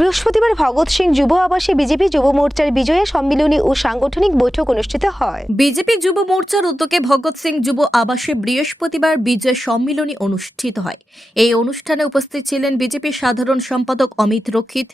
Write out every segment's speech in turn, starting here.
বৃহস্পতিবার ভগৎ সিং যুব আবাসে বিজেপি যুব মোর্চার বিজয়া সম্মিলনী ও সাংগঠনিক বৈঠক অনুষ্ঠিত হয়। বিজেপি যুব মোর্চার উদ্যোগে ভগৎ সিং যুব আবাসে বৃহস্পতিবার বিজয় সম্মিলনী অনুষ্ঠিত হয়। এই অনুষ্ঠানে উপস্থিত ছিলেন বিজেপির সাধারণ সম্পাদক অমিত রক্ষিত,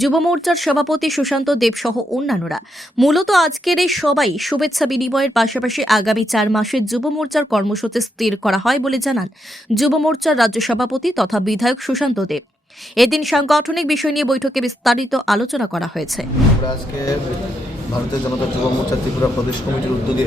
যুব মোর্চার সভাপতি সুশান্ত দেব সহ অন্যান্যরা। মূলত আজকের এই সবাই শুভেচ্ছা বিনিময়ের পাশাপাশি আগামী চার মাসে যুব মোর্চার কর্মসূচি স্থির করা হয় বলে জানান যুব মোর্চার রাজ্য সভাপতি তথা বিধায়ক সুশান্ত দেব। এদিন সাংগঠনিক বিষয় নিয়ে বৈঠকে বিস্তারিত আলোচনা করা হয়েছে। আজকে ভারতীয় জনতা যুব মোর্চা ত্রিপুরা প্রদেশ কমিটির উদ্যোগে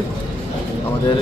আমাদের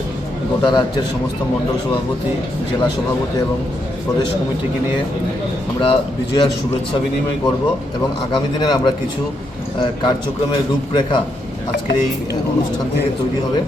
গোটা রাজ্যের সমস্ত মণ্ডল সভাপতি, জেলা সভাপতি এবং প্রদেশ কমিটিকে নিয়ে আমরা বিজয়ার শুভেচ্ছা বিনিময় করব এবং আগামী দিনের আমরা কিছু কার্যক্রমের রূপরেখা আজকের এই অনুষ্ঠান থেকে তৈরি হবে।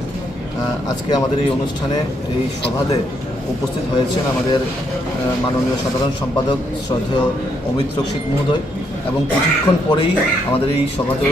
আজকে আমাদের এই অনুষ্ঠানে, এই সভাতে উপস্থিত হয়েছেন আমাদের মাননীয় সাধারণ সম্পাদক শ্রদ্ধেয় অমিত রক্ষিত মহোদয় এবং কিছুক্ষণ পরেই আমাদের এই সভাতে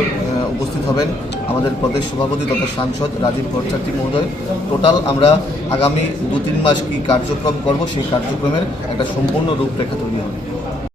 উপস্থিত হবেন আমাদের প্রদেশ সভাপতি তথা সাংসদ রাজীব ভট্টাচার্য মহোদয়। টোটাল আমরা আগামী দু তিন মাস কি কার্যক্রম করব, সেই কার্যক্রমের একটা সম্পূর্ণ রূপরেখা তৈরি হবে।